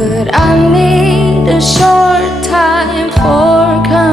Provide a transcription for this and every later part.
But I need a short time for coming.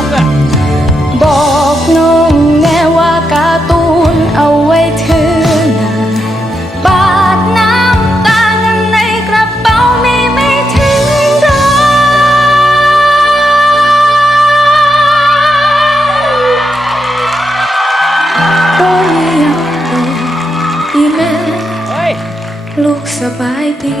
ลูกสบายดี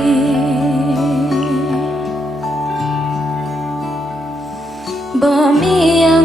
บ่มียัง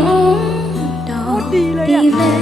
ดอกดีแม่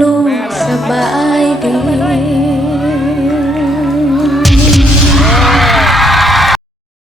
ลูกสบายดี